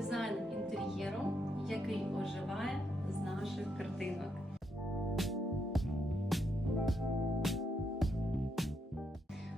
дизайн інтер'єру, який оживає з наших картинок.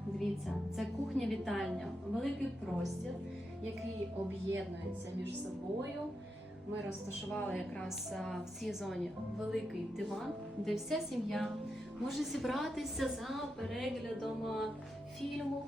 Дивіться, це кухня-вітальня, великий простір, який об'єднується між собою. Ми розташували якраз в цій зоні великий диван, де вся сім'я може зібратися за переглядом фільму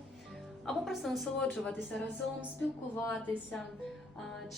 або просто насолоджуватися разом, спілкуватися,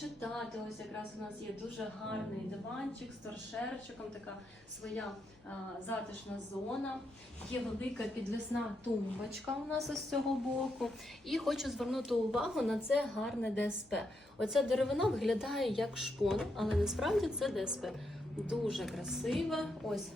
читати. Ось якраз у нас є дуже гарний диванчик з торшерчиком, така своя затишна зона. Є велика підвісна тумбочка у нас ось з цього боку. І хочу звернути увагу на це гарне ДСП. Оця деревина виглядає як шпон, але насправді це ДСП. Дуже красиве. Ось.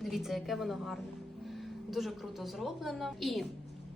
Дивіться, яке воно гарне. Дуже круто зроблено. І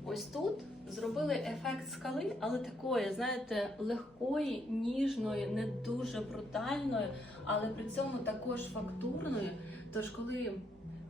ось тут зробили ефект скали, але такої, знаєте, легкої, ніжної, не дуже брутальної, але при цьому також фактурної. Тож, коли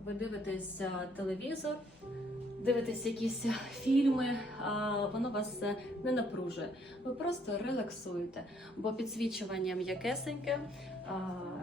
ви дивитесь телевізор, дивитесь якісь фільми, воно вас е, не напружує. Ви просто релаксуєте, бо підсвічування м'якесеньке.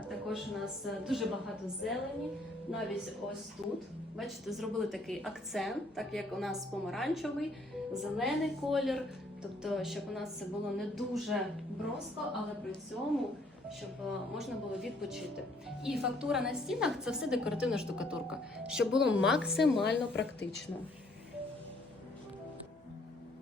Також у нас дуже багато зелені, навіть ось тут. Бачите, зробили такий акцент, так як у нас помаранчевий, зелений колір. Тобто, щоб у нас це було не дуже броско, але при цьому щоб е, можна було відпочити. І фактура на стінах це все декоративна штукатурка, щоб було максимально практично.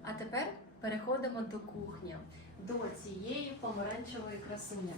А тепер переходимо до кухні, до цієї помаранчевої красуні.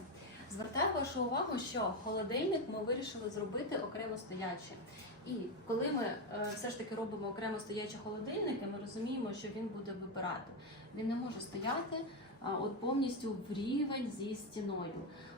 Звертаю вашу увагу, що холодильник ми вирішили зробити окремо стоячий. І коли ми е, все ж таки робимо окремо стоячі холодильники, ми розуміємо, що він буде випирати. Він не може стояти от повністю в рівень зі стіною.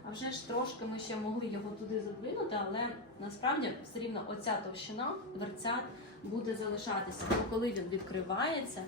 А вже ж трошки ми ще могли його туди задвинути, але насправді все рівно оця товщина дверцят буде залишатися. Бо коли він відкривається,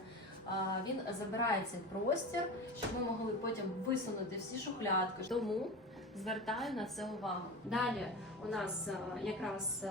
він забирає цей простір, щоб ми могли потім висунути всі шухлядки. Тому звертаю на це увагу. Далі у нас якраз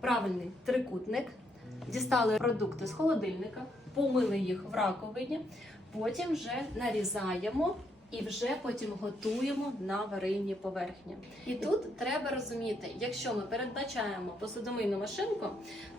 правильний трикутник. Дістали продукти з холодильника, помили їх в раковині, потім вже нарізаємо і вже потім готуємо на варильній поверхні. І тут треба розуміти, якщо ми передбачаємо посудомийну машинку,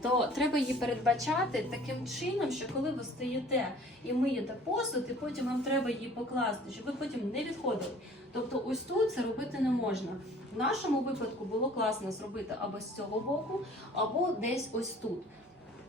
то треба її передбачати таким чином, що коли ви стоїте і миєте посуд, і потім вам треба її покласти, щоб ви потім не відходили. Тобто, ось тут це робити не можна. В нашому випадку було класно зробити або з цього боку, або десь ось тут.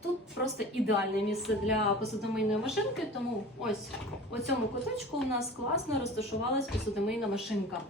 Тут просто ідеальне місце для посудомийної машинки, тому ось у цьому куточку у нас класно розташувалась посудомийна машинка.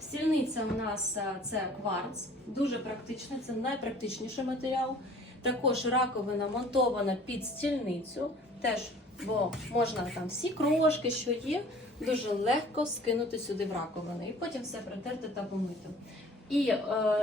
Стільниця у нас е, це кварц, дуже практичний, це найпрактичніший матеріал. Також раковина монтована під стільницю, теж бо можна там всі крошки, що є, дуже легко скинути сюди в раковину і потім все притерти та помити. І е,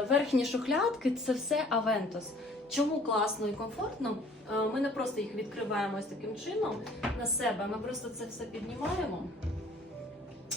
верхні шухлядки це все Авентос. Чому класно і комфортно? Е, Ми не просто їх відкриваємо ось таким чином на себе, ми просто це все піднімаємо.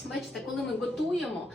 Бачите, коли ми готуємо,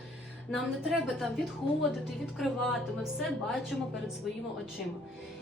нам не треба там відходити, відкривати, ми все бачимо перед своїми очима.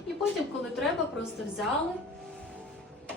І потім, коли треба, просто взяли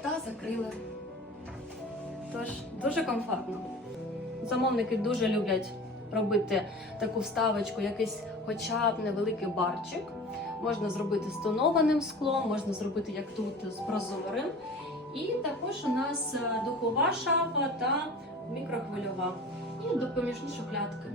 та закрили. Тож дуже комфортно. Замовники дуже люблять робити таку вставочку, якийсь хоча б невеликий барчик. Можна зробити з тонованим склом, можна зробити як тут з прозорим. І також у нас е, духова шафа та мікрохвильова. І допоміжні шухлядки.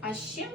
А ще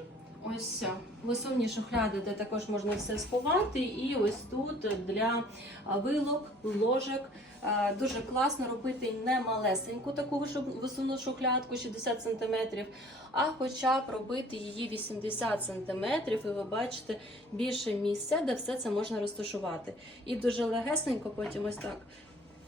ось висувні шухляди, де також можна все сховати. І ось тут для вилок, ложок. Е, Дуже класно робити не малесеньку таку висувну шухлядку 60 см, а хоча б робити її 80 см, і ви бачите більше місця, де все це можна розташувати. І дуже легесенько потім ось так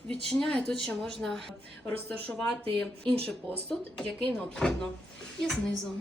відчиняю. Тут ще можна розташувати інший посуд, який необхідно. І знизу.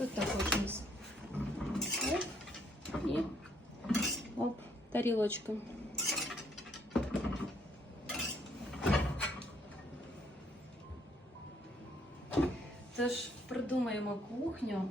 Тут також низ. Оп. І оп, тарілочка. Тож придумаємо кухню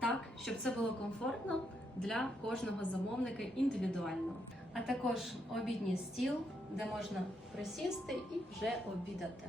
так, щоб це було комфортно для кожного замовника індивідуально. А також обідній стіл де можна присісти і вже обідати.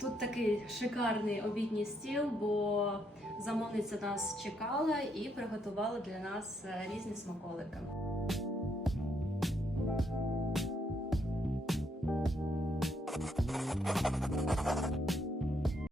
Тут такий шикарний обідній стіл, бо замовниця нас чекала і приготувала для нас е, різні смаколики.